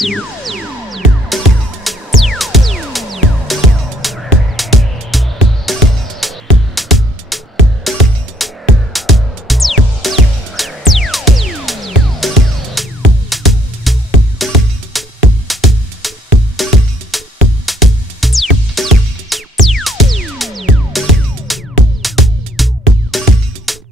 Two.